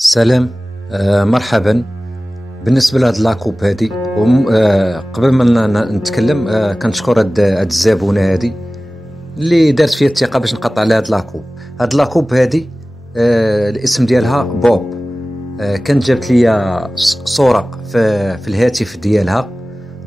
سلام. آه مرحبا. بالنسبة لهاد la coupe هادي آه قبل ما نتكلم آه كنشكر هاد, الزبونة هادي اللي دارت فيا الثقة باش نقطع على هاد la coupe. هاد la coupe هادي آه الاسم ديالها بوب. آه كانت جابت لي صوره في, في الهاتف ديالها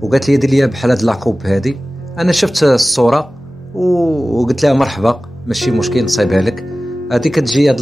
وقالت لي دير لي بحال هاد la coupe هادي. أنا شفت الصورة وقلت لها مرحبا ماشي مشكل نصايبها لك. هادي كتجي هاد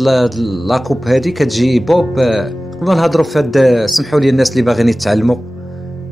لاكوب هادي كتجي بوب آه، قبل نهضروا في هاد سمحوا لي الناس اللي باغيين يتعلموا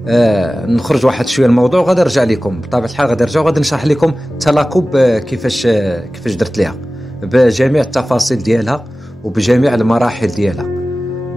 آه نخرج واحد شوية الموضوع وغادي نرجع لكم بطبيعة الحال غادي نرجع وغادي نشرح لكم تلاكوب آه كيفاش آه كيفاش درت ليها. بجميع التفاصيل ديالها وبجميع المراحل ديالها.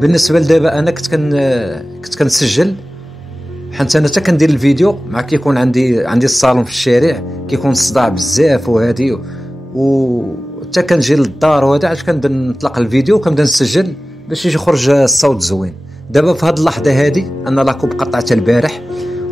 بالنسبة لدابا أنا كنت كن آه، كنت كنسجل. حتى أنا حتى كندير الفيديو مع كيكون عندي عندي الصالون في الشارع كيكون الصداع بزاف وهادي و حتى كنجي للدار وهذا علاش كنطلق الفيديو وكنبدا نسجل باش يخرج الصوت زوين. دابا في هذه اللحظة هذه أنا لاكوب قطعتها البارح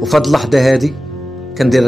وفي هذه اللحظة هذه كندير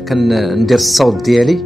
كندير الصوت ديالي.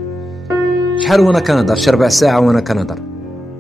شحال وأنا كنهضر؟ شي ربع ساعة وأنا كنهضر.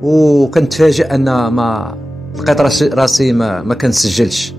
وكنتفاجئ أن ما لقيت راسي ما, ما كنسجلش.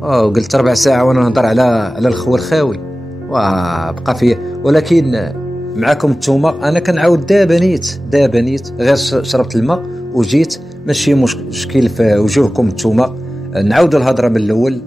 وقلت ربع ساعة وأنا نهضر على على الخو الخاوي. وبقى فيا ولكن معاكم نتوما. أنا كنعاود دابا نيت دابا نيت غير شربت الماء وجيت. ماشي مشكل في وجوهكم نتوما. نعاودوا الهضرة من الأول.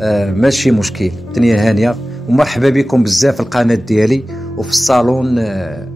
آه ماشي مشكل. الدنيا هانية. ومرحبا بكم بزاف في القناة ديالي وفي الصالون. آه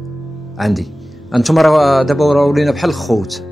عندي. أنتم راه دابا راه ولينا بحال الخوت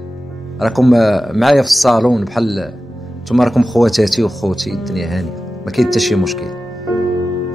راكم آه معايا في الصالون بحال أنتم راكم خواتاتي وخوتي. الدنيا هانية. ما كاين حتى شي مشكل.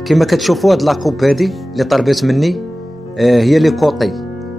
كما كتشوفوا هاد la coupe هادي اللي طلبت مني هي les côtés.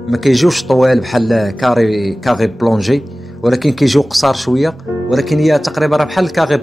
ما كيجيوش طوال بحال carré carré plongeant ولكن كيجيو قصار شوية ولكن هي تقريبا راه بحال ال carré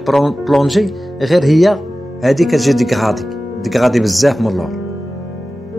plongeant غير هي هذه كتجي dégradé dégradé بزاف من اللور.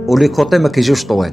و les côtés ما كيجيوش طوال.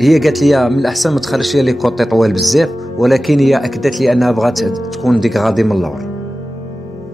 هي قالت لي من الأحسن ما تخليش les côtés طوال بزاف ولكن هي أكدت لي أنها بغات تكون dégradé من اللور.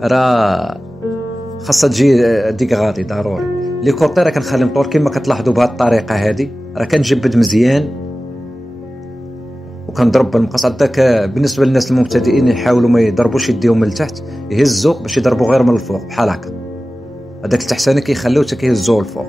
راه خاصها تجي dégradé ضروري. les côtés راه كنخليهم طول كما كتلاحظوا بهذه الطريقة هذه راه كنجبد مزيان. وكنضرب بالمقص هذاك بالنسبة للناس المبتدئين يحاولوا ما يضربوش يديهم من التحت يهزوا باش يضربوا غير من الفوق بحال هكا. هذاك التحتاني كيخليو حتى كيهزوه الفوق.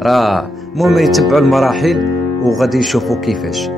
راه المهم يتبعوا المراحل وغادي يشوفوا كيفاش.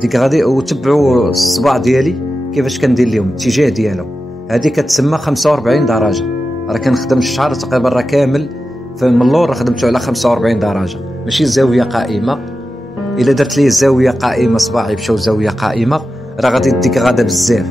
ديك غادي وتبعوا الصباع ديالي كيفاش كندير لهم الاتجاه ديالو هذه كتسمى 45 درجة. راه كنخدم الشعر تقريبا راه كامل فمن اللور خدمته على 45 درجة. ماشي زاوية قائمة. إلا درت ليه زاوية قائمة صباعي مشاو زاوية قائمة. راه غادي تديك غاده بزاف.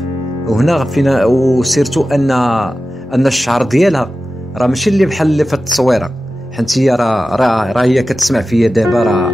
وهنا فينا وسيرتو أن أن الشعر ديالها راه ماشي اللي بحال اللي في التصويرة. حيت هي راه راه راه هي كتسمع فيا دابا راه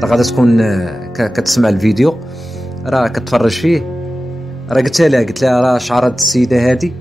راه غادا تكون كتسمع الفيديو. راه كتفرج فيه. راه قلت لها قلت لها راه شعر هاد السيدة هادي.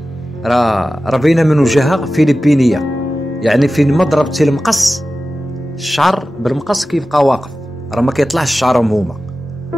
راه راه من وجهها فيليبينيه يعني فين ما ضربتي المقص الشعر بالمقص كيبقى واقف. راه ما كيطلعش الشعر هما.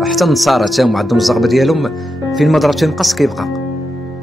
حتى النصارى تاهم عندهم الزغبة ديالهم فين ما ضربتي المقص كيبقى.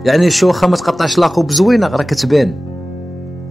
يعني شو واخا ما تقطعش la coupe زوينه راه كتبان.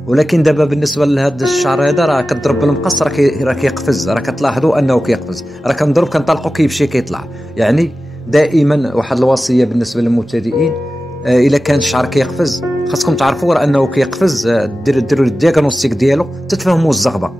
ولكن دابا بالنسبة لهذا الشعر هذا راه كضرب بالمقص راه راه كيقفز. راه كتلاحظوا أنه كيقفز. راه كنضرب كنطلقوا كيمشي كيطلع. يعني دائما واحد الوصية بالنسبة للمبتدئين إلا كان الشعر كيقفز. خاصكم تعرفوا راه أنه كيقفز آه، ديروا ال diagnostic ديالو تتفهموا الزغبة.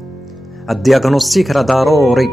ال diagnostic راه ضروري.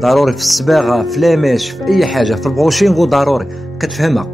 ضروري في الصباغه في لاماش في أي حاجة في البروشينغو ضروري. كتفهمها.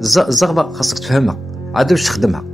الزغبة خاصك تفهمها. عاد باش تخدمها.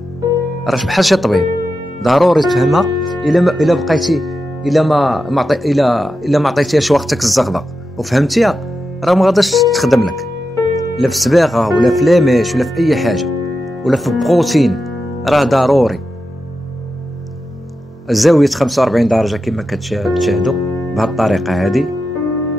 راه بحال شي طبيب. ضروري تفهمها. إلا ما إلا بقيتي إلا ما معطي الا إلا ما عطيتيهاش وقتك الزغبة. وفهمتيها راه ما غاداش تخدم لك. لا في الصباغه ولا في لاماش ولا في أي حاجة ولا في بروتين راه ضروري. زاوية 45 درجة كما كتشاهدوا بهذه الطريقة هذه.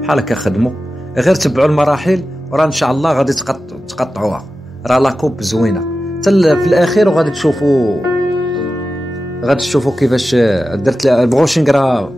بحال هكا خدموا. غير تبعوا المراحل وراه إن شاء الله غادي تقطعوها. راه la coupe زوينة. حتى في الأخير وغادي تشوفوا غادي تشوفوا كيفاش درت ال brushing راه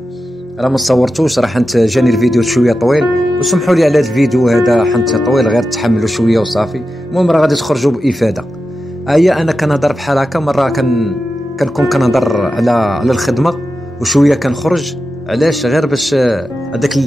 راه ما صورتوش راه حنت جاني الفيديو شوية طويل. وسمحوا لي على هذا الفيديو هذا حنت طويل غير تحملوا شوية وصافي. المهم راه غادي تخرجوا بإفادة. هي أنا كنهضر بحال هكا مرة كن كنكون كنهضر على على الخدمة وشوية كنخرج. علاش؟ غير باش هذاك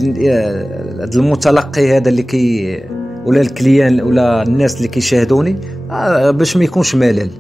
المتلقي هذا اللي كي ولا الكليان ولا الناس اللي كيشاهدوني آه باش ما يكونش ملل.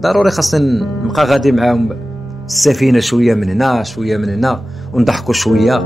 ضروري خاصني نبقى غادي معاهم. السفينة شوية من هنا شوية من هنا ونضحكوا شوية.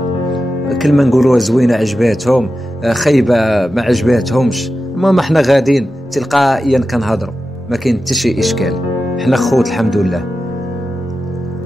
كلمه نقولوها زوينة عجباتهم آه، خايبة ما عجباتهمش. المهم إحنا غاديين تلقائيا كنهضروا ما كاين حتى شي إشكال. حنا خوت الحمد لله.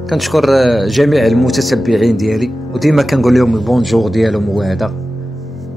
كنشكر آه، جميع المتتبعين ديالي وديما كنقول لهم البونجور ديالهم وهذا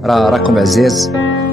راه راكم عزاز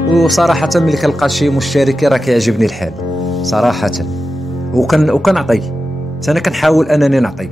وصراحة ملي كنلقى شي مشترك راه كيعجبني الحال صراحة. وكن أنا كنحاول أنني نعطي.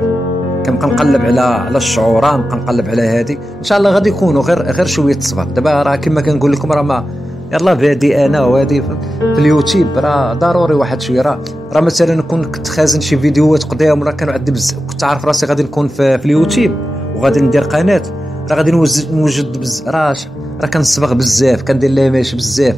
كنبقى نقلب على على الشعوران نبقى نقلب على هذه. إن شاء الله غادي يكونوا غير غير شوية الصبر دابا راه كما كنقول لكم راه ما يلا بادي أنا وهذه في اليوتيوب. راه ضروري واحد شوية. راه راه مثلا نكون كنت خازن شي فيديوهات قدام راه كانوا عندي بزاف كنت عارف راسي غادي نكون في, في اليوتيوب وغادي ندير قناة. راه غادي نوجد بزاف راه راه كنصبغ بزاف كندير ليميش بزاف.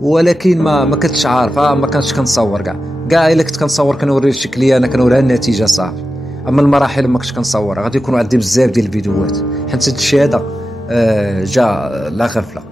ولكن ما ما كنتش عارف ما كنتش كنصور كاع. كاع إلا كنت كنصور كنوري لشي أنا كنوريها النتيجة صافي. أما المراحل ما كنتش كنصور غادي يكونوا عندي بزاف ديال الفيديوهات. حيت هادشي هذا آه جا لا غفلة.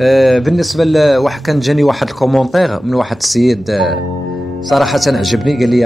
آه بالنسبة لواحد كان جاني واحد ال commentaire من واحد السيد آه صراحة عجبني. قال لي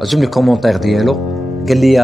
عجبني ال commentaire ديالو. قال لي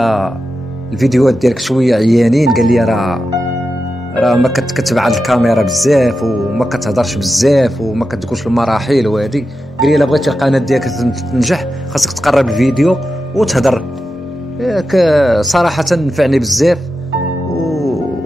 الفيديوهات ديالك شوية عيانين. قال لي راه راه ما كتكتب على الكاميرا بزاف وما كتهضرش بزاف وما كتقولش المراحل وهذه قال لي إلا بغيتي القناة ديالك تنجح خاصك تقرب الفيديو وتهضر. ياك صراحة نفعني بزاف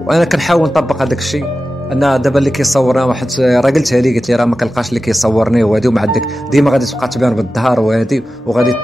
وأنا كنحاول نطبق هذاك الشيء. أنا دابا اللي كيصورنا واحد راه قلتها لي قلت لي راه ما كنلقاش اللي كيصورني وهادي ومع عندك ديما غادي تبقى تبان بالظهر وهادي وغادي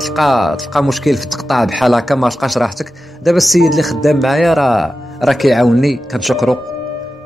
تلقى تلقى مشكل في التقطاع بحال هكا ما تلقاش راحتك. دابا السيد اللي خدام معايا راه راه كيعاونني كنشكرو.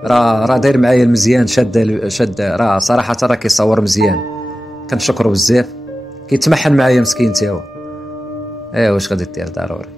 راه راه داير معايا المزيان شاد شاد راه صراحة راه كيصور مزيان. كنشكرو بزاف. كيتمحن معايا مسكين تا هو إيه واش غادي دير؟ ضروري.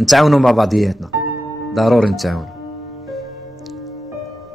نتعاونوا مع بعضياتنا. ضروري نتعاونوا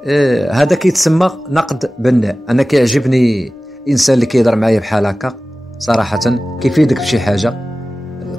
إيه هذا كيتسمى نقد بناء. أنا كيعجبني الانسان اللي كيهضر معايا بحال هكا. صراحة كيفيدك بشي حاجة.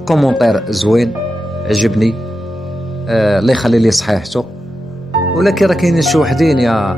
commentaire زوين. عجبني. الله يخلي لي صحيحته. ولكن راه كاينين شي وحدين يا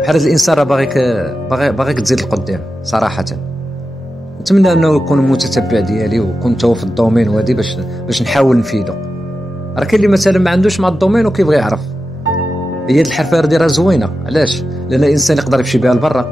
بحال الإنسان راه باغيك باغي باغيك تزيد القدام صراحة. نتمنى أنه يكون متتبع ديالي وكون هو في ال domaine وهادي باش باش نحاول نفيدو. راه كاين اللي مثلا ما عندوش مع ال domaine وكيبغي يعرف. هي الحرفة دي راه زوينة علاش؟ لأن الإنسان يقدر يمشي بها لبرا.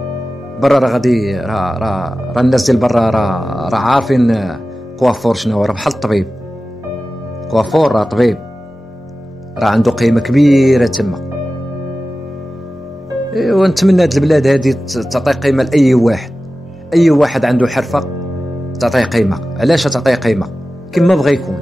برا راه غادي راه راه راه الناس ديال برا راه راه عارفين coiffeur شنو هو. راه بحال الطبيب. coiffeur راه طبيب. راه عنده قيمة كبيرة تما. ونتمنى هاد البلاد هادي تعطي قيمة لأي واحد. أي واحد عنده حرفة تعطيه قيمة. علاش تعطيه قيمة؟ كما بغى يكون.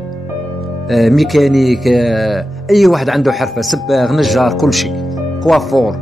آه ميكانيك آه أي واحد عنده حرفة سباغ نجار كل شيء. coiffeur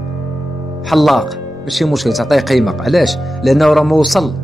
حلاق ماشي مشكل تعطيه قيمة. علاش؟ لأنه راه ما وصل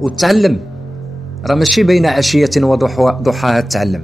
وتعلم. راه ماشي بين عشية وضحاها تعلم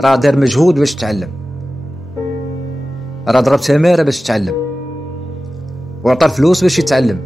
راه دار مجهود باش تعلم راه ضرب تماره باش تعلم وعطى الفلوس باش يتعلم.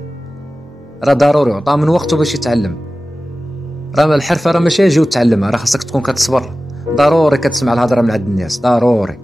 راه ضروري عطاه من وقته باش يتعلم. راه الحرفة راه ماشي يجي وتعلمها راه خاصك تكون كتصبر. ضروري كتسمع الهضرة من عند الناس ضروري.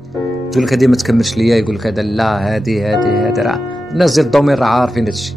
تقول لك هادي ما تكملش ليا يقول لك هذا لا هادي هادي هادي راه الناس ديال ال domaine راه عارفين هادشي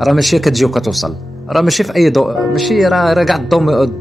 راه ماشي كتجي وكتوصل. راه ماشي في أي do- ماشي راه راه كاع ال domaine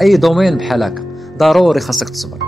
أي domaine بحال هكا. ضروري خاصك تصبر.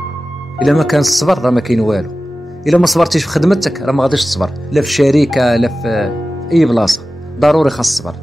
إلا ما كان الصبر راه ما كاين والو. إلا ما صبرتيش في خدمتك راه ما غاديش تصبر. لا في الشركة لا في أي بلاصة. ضروري خاص الصبر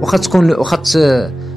واخا تكون واخا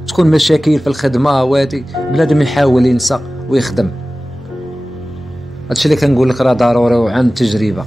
تكون مشاكل في الخدمة وهادي. بنادم يحاول ينسى ويخدم. هادشي اللي كنقول لك راه ضروري وعن تجربة.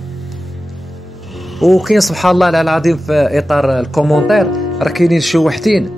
وكاين سبحان الله العظيم في إطار ال commentaire. راه كاينين شي وحدين.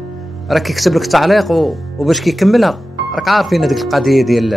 راه كيكتب لك تعليق وباش كيكملها. راك عارفين هذيك القضية ديال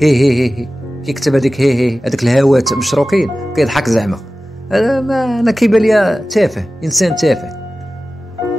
هي هي هي, هي. كيكتب هذيك هي هي هذيك الهوات مشروكين كيضحك زعما. أنا كيبان ليا تافه إنسان تافه.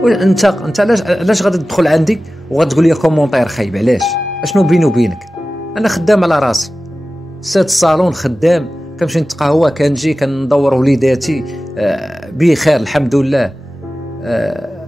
وانت أنت علاش علاش غادي تدخل عندي وغتقول لي commentaire خايب؟ علاش؟ أشنو بيني وبينك؟ أنا خدام على راسي. سات الصالون خدام كنمشي نتقهوى كنجي كندور وليداتي آه بخير الحمد لله. آه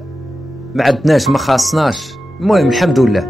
ما عندناش ما خاصناش. المهم الحمد لله.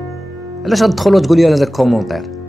علاش غتدخل وتقول لي أنا داك commentaire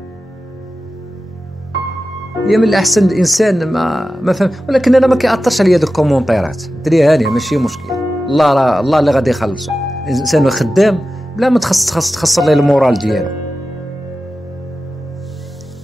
هي من الأحسن الإنسان ما ما فهم. ولكن أنا ما كيأثرش عليا دوك الكومونتيرات دري هانيه ماشي مشكل. الله راه الله اللي غادي يخلصو. الانسان خدام بلا ما تخص تخص تخسر ليه ال moral ديالو.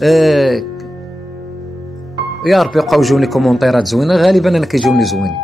آه يا ربي يبقاو يجوني كومونتيرات زوينة. غالبا أنا كيجوني زوينين.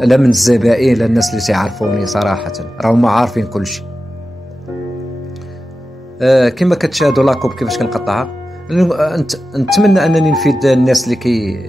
لا من الزبائن لا الناس اللي تيعرفوني صراحة. راهم عارفين كل شيء. آه كما كتشاهدوا la coupe كيفاش كنقطعها. نتمنى انني نفيد الناس اللي كي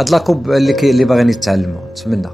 هاد la coupe اللي كي اللي باغيين يتعلموا. نتمنى.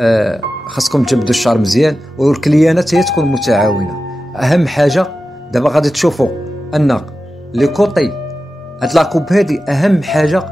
آه خاصكم تجبدوا الشعر مزيان والكليانات هي تكون متعاونة. أهم حاجة دابا غادي تشوفوا أن les côtés هاد la coupe هادي أهم حاجة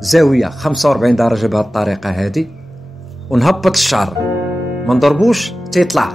زاوية 45 درجة بهذه الطريقة هادي. ونهبط الشعر. ما نضربوش تيطلع.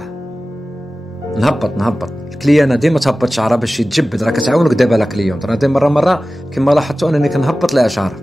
نهبط نهبط. الكليانه ديما تهبط شعرها باش يتجبد راه كتعاونك دابا la cliente راه ديما مرة مرة كما لاحظتوا أنني كنهبط لها شعرها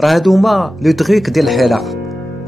راه هادو هما les trucs ديال الحلاقة.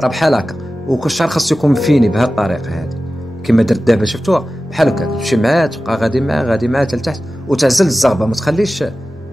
راه بحال هكا. والشعر خاصو يكون fini بهذه الطريقة هذه كما درت دابا شفتوها بحال هكا. تمشي معاه تبقى غادي معاه غادي معاه لتحت وتعزل الزغبة. ما تخليش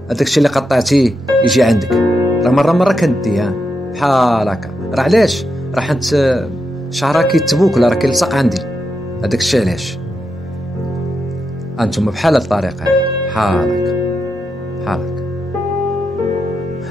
هذاك الشيء اللي قطعتيه يجي عندك. راه مرة مرة كنديها بحال هكا. راه علاش؟ راه حنت شعرها كيتبوك راه كيلصق عندي. هذاك الشيء علاش؟ أنتم بحال الطريقة. بحال هكا بحال هكا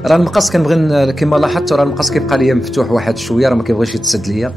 راه المقص كنبغي كما لاحظت راه المقص كيبقى ليا مفتوح واحد شوية راه ما كيبغيش يتسد ليا.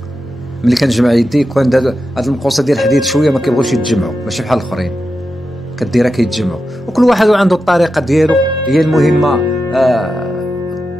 ملي كنجمع يدي كون هاد المقوسه ديال الحديد شوية ما كيبغوش يتجمعوا ماشي بحال الآخرين. كديرها كيتجمعوا. وكل واحد عنده الطريقة ديالو. هي المهمة. آه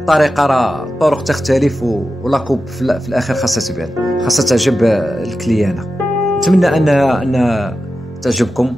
الطريقة راه الطرق تختلف و la coupe في الآخر خاصها تبان خاصها تعجب الكليانة. نتمنى ان أن تعجبكم.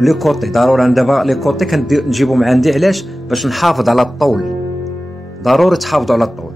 les côtés ضروري أنا دابا les côtés كنجيبهم عندي علاش؟ باش نحافظ على الطول. ضروري تحافظوا على الطول.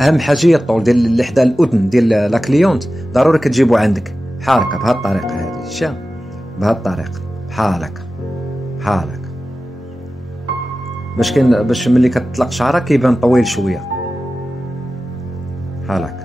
أهم حاجة هي الطول ديال اللي حدا الأذن ديال la cliente. ضروري كتجيبو عندك. بحال هكا بهاد الطريقة هذه شا؟ بهاد الطريقة. بحال هكا بحال هكا باش كاين باش ملي كتطلق شعرك كيبان طويل شوية. بحال هكا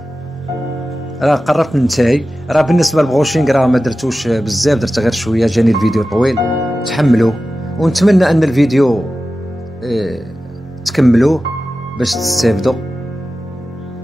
راه قربت ننتهي. راه بالنسبة لل brushing راه ما درتوش بزاف درت غير شوية جاني الفيديو طويل. تحملوه. ونتمنى أن الفيديو آه تكملوه باش تستافدوا.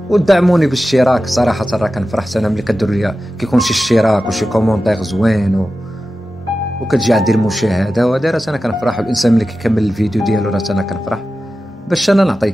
ودعموني بالاشتراك. صراحة راه كنفرح أنا ملي كديروا لي كيكون شي اشتراك وشي commentaire زوين و... وكتجي عندي المشاهدة. وهذا راه أنا كنفرح. والإنسان ملي كيكمل الفيديو ديالو راه أنا كنفرح. باش أنا نعطي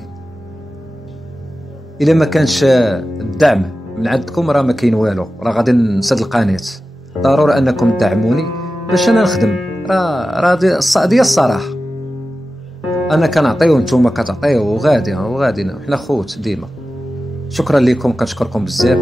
إلا ما كانش الدعم من عندكم راه ما كاين والو. راه غادي نسد القناة. ضروري أنكم تدعموني باش أنا نخدم. راه راه دي الصراحة. أنا كنعطي وأنتم كتعطيو وغادي وغادي حنا خوت ديما. شكرا لكم كنشكركم بزاف.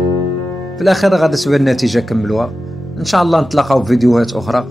في الأخير غادي تبان النتيجة كملوها. إن شاء الله نتلاقاو في فيديوهات أخرى.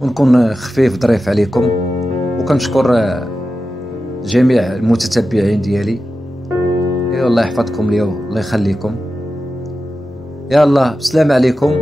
ونكون خفيف ظريف عليكم. وكنشكر جميع المتتبعين ديالي. يا الله يحفظكم اليوم الله يخليكم. يا الله السلام عليكم.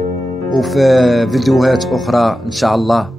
وفي فيديوهات أخرى إن شاء الله.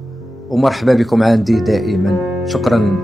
ومرحبا بكم عندي دائما. شكرا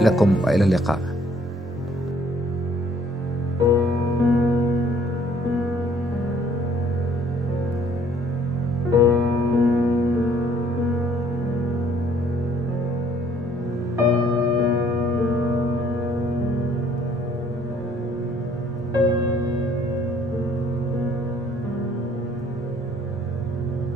لكم وإلى اللقاء.